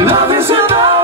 Love is enough.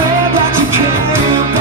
way that you came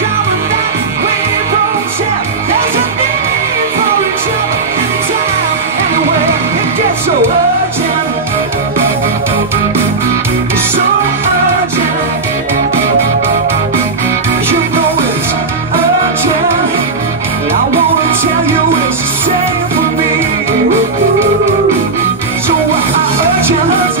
Just,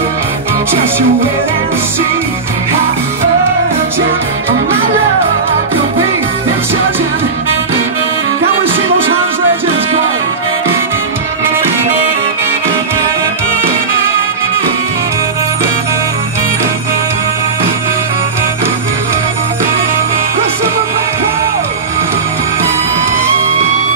just you wait.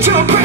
to the